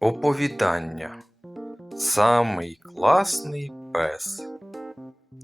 Оповідання Самий класний пес.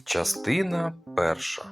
Частина перша.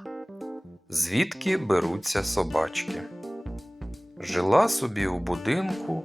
Звідки беруться собачки? Жила собі у будинку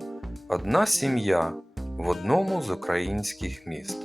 одна сім'я в одному з українських міст.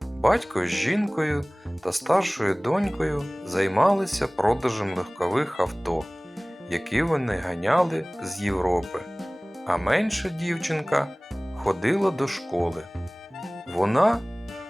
Батько з жінкою та старшою донькою займалися продажем легкових авто, які вони ганяли з Європи. А менша дівчинка ходила до школи. Вона,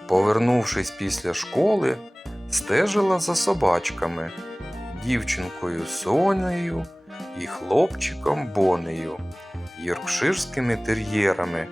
повернувшись після школи, стежила за собачками, дівчинкою Сонею і хлопчиком Бонею, йоркширськими тер'єрами,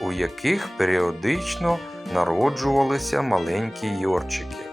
у яких періодично народжувалися маленькі йорчики.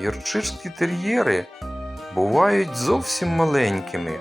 Йоркширські тер'єри бувають зовсім маленькими,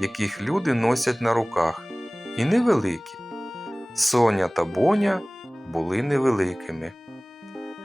яких люди носять на руках, і невеликі. Соня та Боня були невеликими.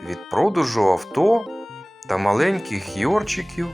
Від продажу авто та маленьких йорчиків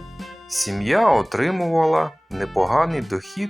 сім'я отримувала непоганий дохід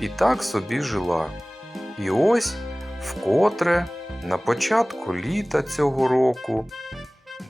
і так собі жила. І ось вкотре на початку літа цього року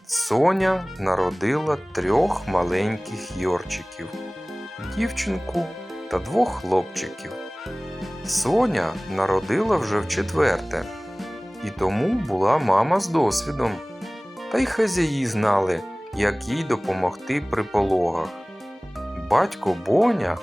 Соня народила трьох маленьких йорчиків дівчинку та двох хлопчиків. Соня народила вже в четверте, і тому була мама з досвідом. Та й хазяї знали, як їй допомогти при пологах. Батько Боня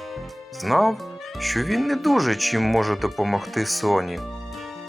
знав, що він не дуже чим може допомогти Соні,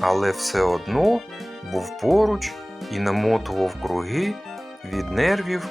але все одно був поруч і намотував круги від нервів,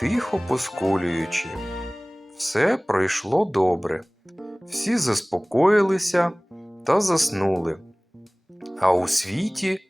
тихо поскулюючи. Все пройшло добре. Всі заспокоїлися та заснули. А у світі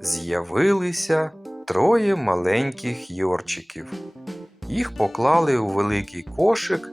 з'явилися троє маленьких йорчиків. Їх поклали у великий кошик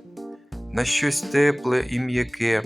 на щось тепле і м'яке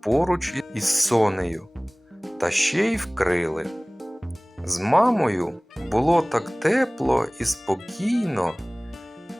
поруч із сонею, та ще й вкрили. З мамою було так тепло і спокійно,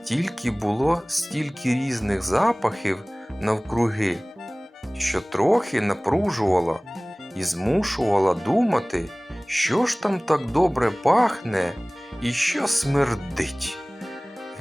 тільки було стільки різних запахів навкруги що трохи напружувала і змушувала думати, що ж там так добре пахне і що смердить.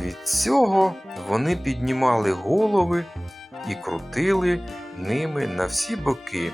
Від цього вони піднімали голови і крутили ними на всі боки.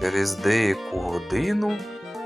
Через деяку годину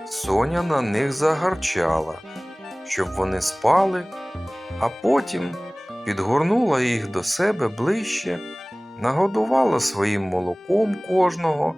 Соня на них загарчала, щоб вони спали, а потім підгорнула їх до себе ближче нагодувала своїм молоком кожного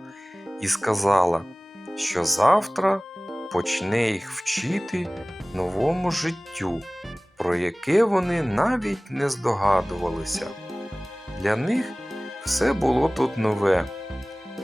і сказала, що завтра почне їх вчити новому життю, про яке вони навіть не здогадувалися. Для них все було тут нове,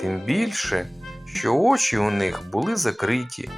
тим більше, що очі у них були закриті,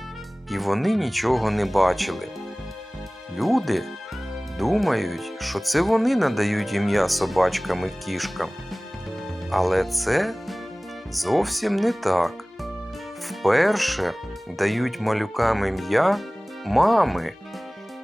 і вони нічого не бачили. Люди думають, що це вони надають ім'я собачкам і кішкам. Але це зовсім не так. Вперше дають малюкам ім'я мами,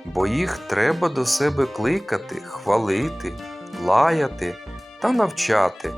бо їх треба до себе кликати, хвалити, лаяти та навчати,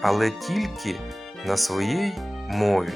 але тільки на своїй мові.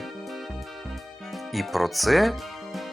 І про це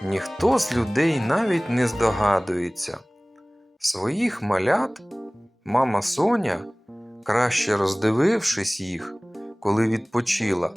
ніхто з людей навіть не здогадується. Своїх малят мама Соня краще роздивившись їх, коли відпочила,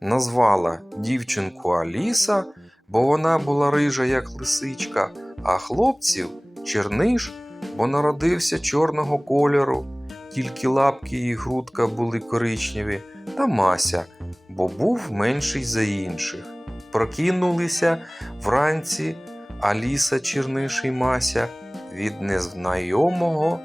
назвала дівчинку Аліса, бо вона була рижа, як лисичка, а хлопців черниш, бо народився чорного кольору, тільки лапки і грудка були коричневі, та Мася, бо був менший за інших. Прокинулися вранці Аліса Черниш і Мася від незнайомого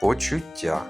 почуття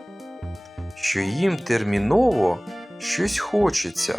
що їм терміново щось хочеться.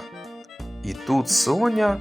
І тут Соня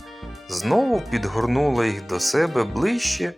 знову підгорнула їх до себе ближче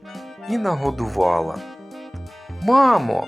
і нагодувала. Мамо,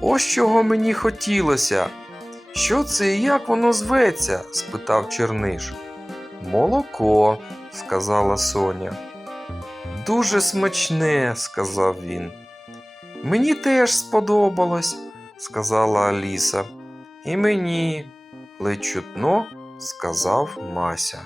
ось чого мені хотілося. Що це і як воно зветься? спитав Черниш. Молоко, сказала Соня. Дуже смачне, сказав він. Мені теж сподобалось, сказала Аліса. І мені, ледь чутно сказав Мася.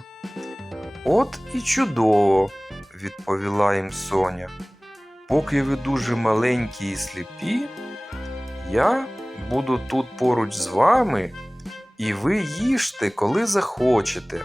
От і чудово, відповіла їм Соня. Поки ви дуже маленькі і сліпі, я буду тут поруч з вами, і ви їжте, коли захочете.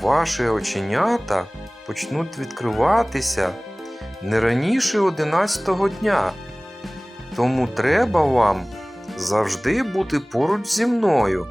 Ваші оченята почнуть відкриватися не раніше 11-го дня. Тому треба вам завжди бути поруч зі мною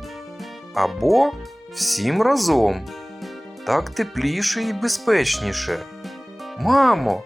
або всім разом. Так тепліше і безпечніше. Мамо,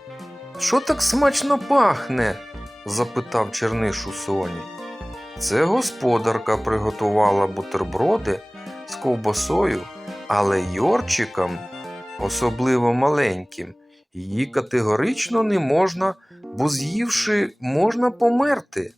що так смачно пахне? запитав черниш у Соні. Це господарка приготувала бутерброди з ковбасою, але Йорчикам, особливо маленьким, її категорично не можна, бо з'ївши, можна померти.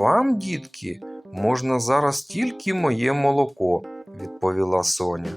Вам, дітки, можна зараз тільки моє молоко, відповіла Соня.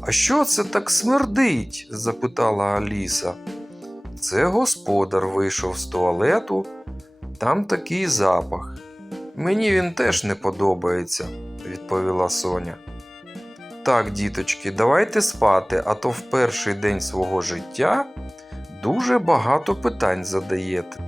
А що це так смердить? запитала Аліса. Це господар вийшов з туалету, там такий запах. Мені він теж не подобається, відповіла Соня. Так, діточки, давайте спати, а то в перший день свого життя дуже багато питань задаєте,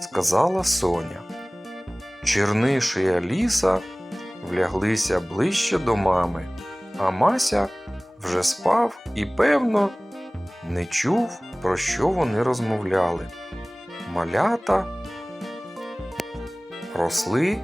сказала Соня. Черниш і Аліса вляглися ближче до мами, а Мася вже спав і, певно, не чув, про що вони розмовляли. Малята росли,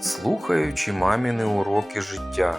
слухаючи маміни уроки життя.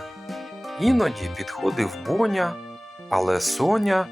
Іноді підходив Боня, але Соня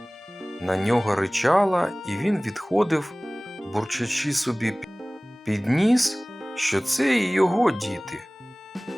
на нього ричала, і він відходив, бурчачи собі під ніс, що це і його діти,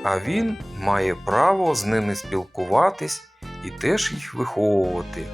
а він має право з ними спілкуватись і теж їх виховувати.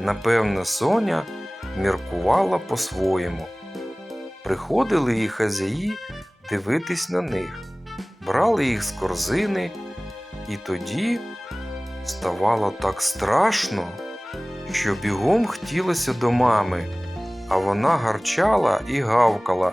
Напевно, Соня міркувала по-своєму. Приходили і хазяї дивитись на них, брали їх з корзини, і тоді ставало так страшно, що бігом хотілося до мами, а вона гарчала і гавкала,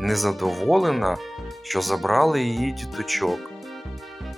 незадоволена, що забрали її діточок.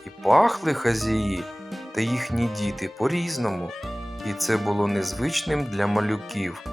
І пахли хазяї та їхні діти по-різному, і це було незвичним для малюків.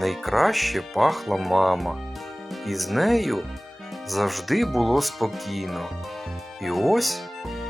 Найкраще пахла мама, і з нею завжди було спокійно. І ось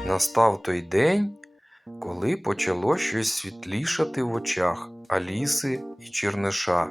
настав той день, коли почало щось світлішати в очах Аліси і Черниша.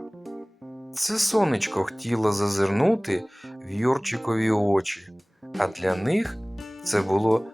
Це сонечко хотіло зазирнути в Юрчикові очі, а для них це було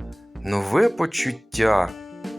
нове почуття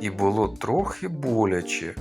і було трохи боляче.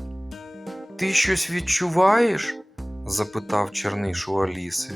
Ти щось відчуваєш? запитав Черниш у Аліси.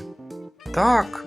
Так,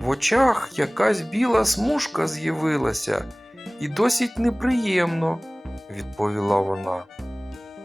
в очах якась біла смужка з'явилася і досить неприємно, відповіла вона.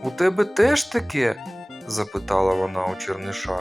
У тебе теж таке? запитала вона у Черниша.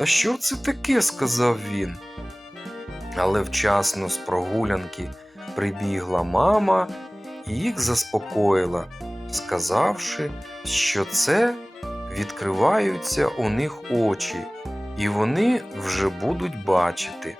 Та що це таке? сказав він. Але вчасно з прогулянки прибігла мама і їх заспокоїла, сказавши, що це відкриваються у них очі, і вони вже будуть бачити.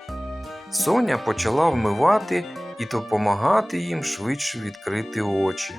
Соня почала вмивати і допомагати їм швидше відкрити очі.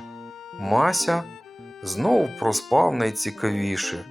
Мася знову проспав найцікавіше,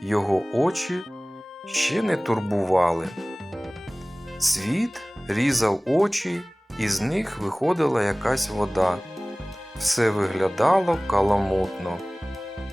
його очі ще не турбували. Світ різав очі, і з них виходила якась вода. Все виглядало каламутно.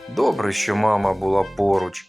Добре, що мама була поруч,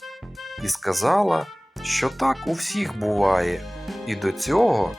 і сказала, що так у всіх буває, і до цього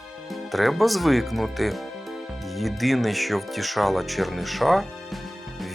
треба звикнути. Єдине, що втішала Черниша,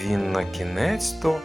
він на кінець-то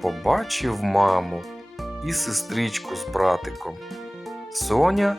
побачив маму і сестричку з братиком. Соня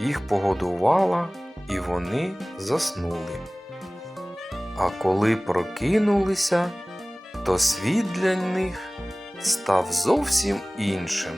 їх погодувала, і вони заснули. А коли прокинулися, то світ для них став зовсім іншим,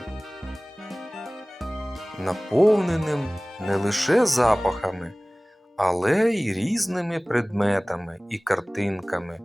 наповненим не лише запахами, але й різними предметами і картинками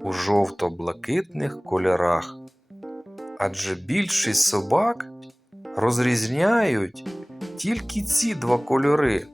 у жовто-блакитних кольорах. Адже більшість собак розрізняють тільки ці два кольори.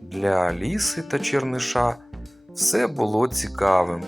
Для Аліси та Черниша все було цікавим,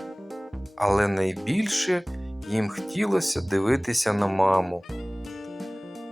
але найбільше їм хотілося дивитися на маму.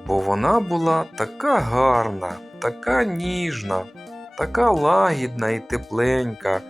бо вона була така гарна, така ніжна, така лагідна і тепленька,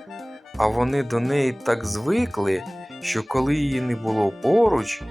а вони до неї так звикли, що коли її не було поруч,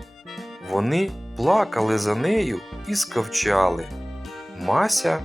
вони плакали за нею і скавчали. Мася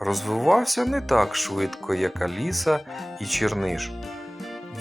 розвивався не так швидко, як Аліса і Черниш.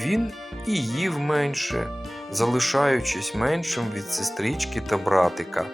Він і їв менше, залишаючись меншим від сестрички та братика.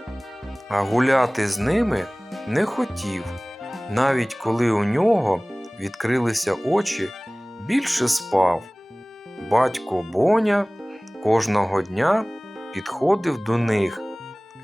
А гуляти з ними не хотів, навіть коли у нього відкрилися очі, більше спав. Батько Боня кожного дня підходив до них,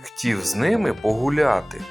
хотів з ними погуляти.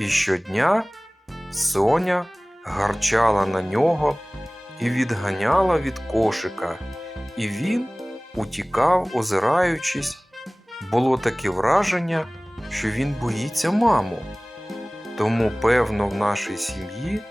І щодня Соня гарчала на нього і відганяла від кошика, і він утікав, озираючись. Було таке враження, що він боїться маму. Тому, певно, в нашій сім'ї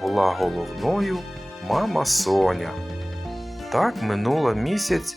була головною мама Соня. Так минуло місяць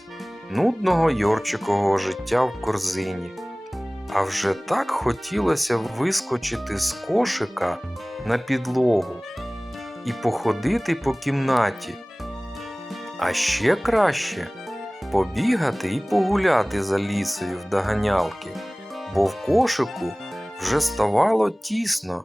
нудного Йорчикового життя в корзині. А вже так хотілося вискочити з кошика на підлогу і походити по кімнаті. А ще краще побігати і погуляти за лісою в доганялки, бо в кошику вже ставало тісно,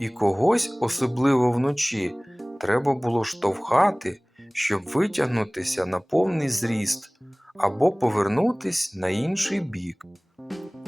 і когось, особливо вночі, треба було штовхати, щоб витягнутися на повний зріст або повернутись на інший бік.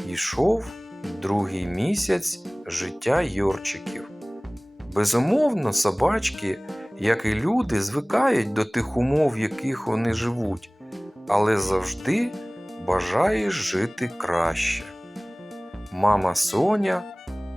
Ішов другий місяць життя Йорчиків. Безумовно, собачки, як і люди, звикають до тих умов, в яких вони живуть, але завжди бажаєш жити краще. Мама Соня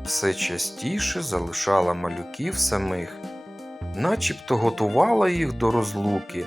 все частіше залишала малюків самих, начебто готувала їх до розлуки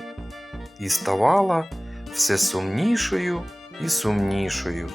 і ставала все сумнішою і сумнішою,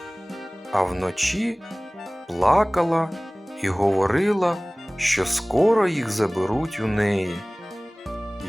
а вночі плакала і говорила, що скоро їх заберуть у неї.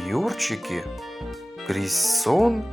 Юрчики крізь сон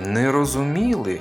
не розуміли,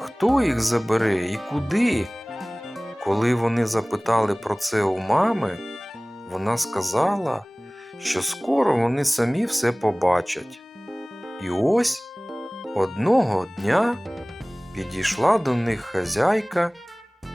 хто їх забере і куди. Коли вони запитали про це у мами, вона сказала, що скоро вони самі все побачать. І ось одного дня підійшла до них хазяйка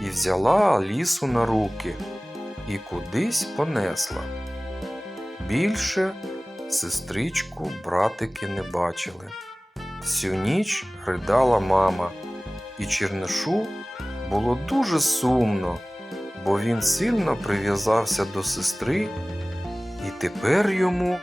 і взяла Алісу на руки і кудись понесла. Більше сестричку братики не бачили. Всю ніч ридала мама, і Чернишу було дуже сумно, бо він сильно прив'язався до сестри, і тепер йому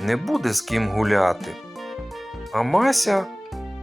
не буде з ким гуляти. А Мася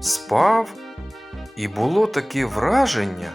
спав, і було таке враження,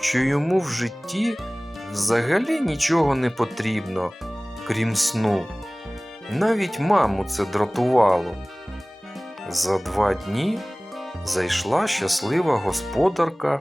що йому в житті взагалі нічого не потрібно, крім сну. Навіть маму це дратувало. За два дні зайшла щаслива господарка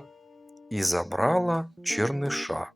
і забрала черниша,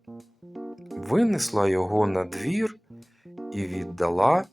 винесла його на двір і віддала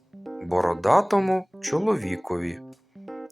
бородатому чоловікові,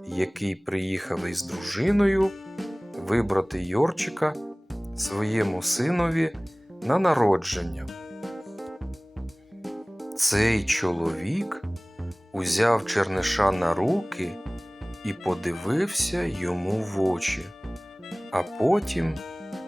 який приїхав із дружиною вибрати Йорчика своєму синові на народження. Цей чоловік узяв черниша на руки і подивився йому в очі, а потім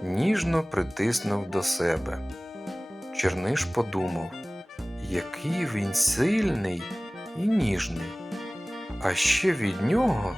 ніжно притиснув до себе. Черниш подумав, який він сильний і ніжний, а ще від нього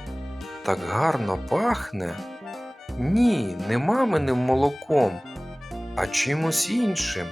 так гарно пахне. Ні, не маминим молоком, а чимось іншим.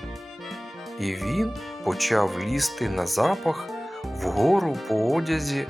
І він почав лізти на запах вгору по одязі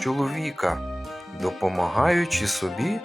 чоловіка, допомагаючи собі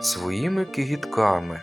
своїми кигітками.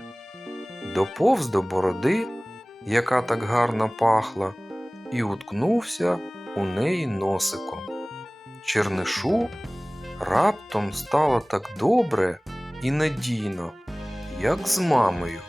Доповз до бороди, яка так гарно пахла, і уткнувся у неї носиком. Чернишу раптом стало так добре і надійно, як з мамою.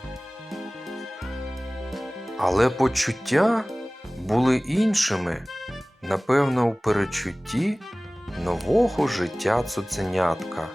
Але почуття були іншими, напевно, у перечутті нового життя цуценятка.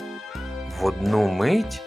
В одну мить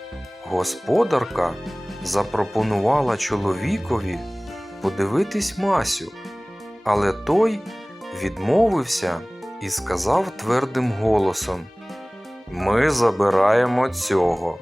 господарка запропонувала чоловікові подивитись Масю. Але той відмовився і сказав твердим голосом: Ми забираємо цього.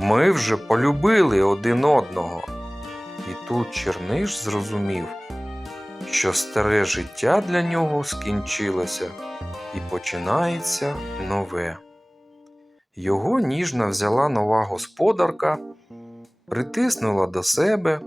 Ми вже полюбили один одного. І тут Черниш зрозумів, що старе життя для нього скінчилося і починається нове. Його ніжно взяла нова господарка, притиснула до себе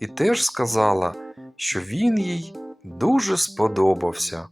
і теж сказала, що він їй дуже сподобався.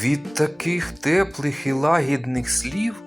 Від таких теплих і лагідних слів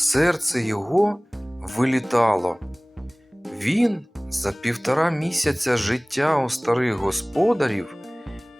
серце його вилітало. Він за півтора місяця життя у старих господарів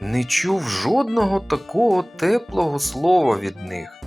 не чув жодного такого теплого слова від них.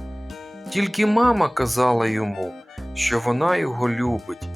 Тільки мама казала йому, що вона його любить,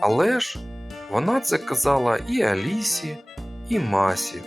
але ж вона це казала і Алісі, і Масі.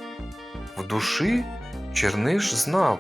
В душі Черниш знав,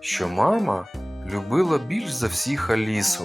що мама любила більш за всіх Алісу,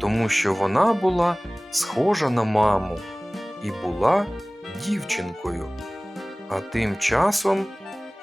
тому що вона була схожа на маму і була дівчинкою. А тим часом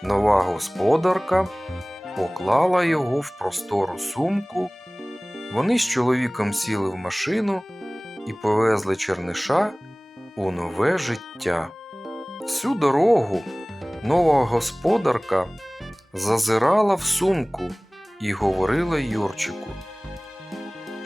нова господарка поклала його в простору сумку. Вони з чоловіком сіли в машину і повезли черниша у нове життя. Всю дорогу нова господарка зазирала в сумку і говорила Юрчику,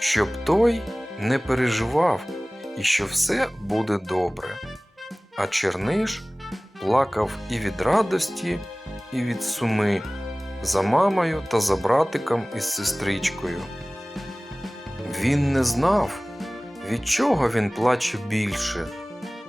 щоб той не переживав і що все буде добре. А Черниш плакав і від радості, і від суми за мамою та за братиком із сестричкою. Він не знав, від чого він плаче більше,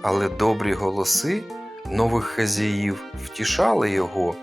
але добрі голоси нових хазяїв втішали його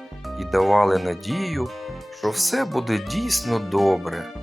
і давали надію, що все буде дійсно добре.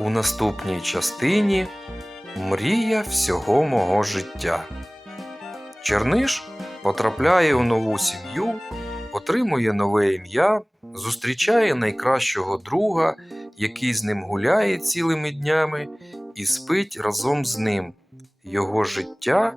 У наступній частині Мрія всього мого життя. Черниш потрапляє у нову сім'ю, отримує нове ім'я, зустрічає найкращого друга, який з ним гуляє цілими днями і спить разом з ним. Його життя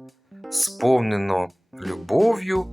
сповнено любов'ю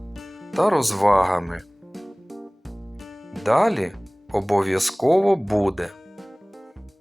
та розвагами. Далі обов'язково буде.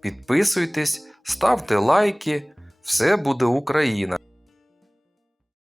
Підписуйтесь, ставте лайки, все буде Україна!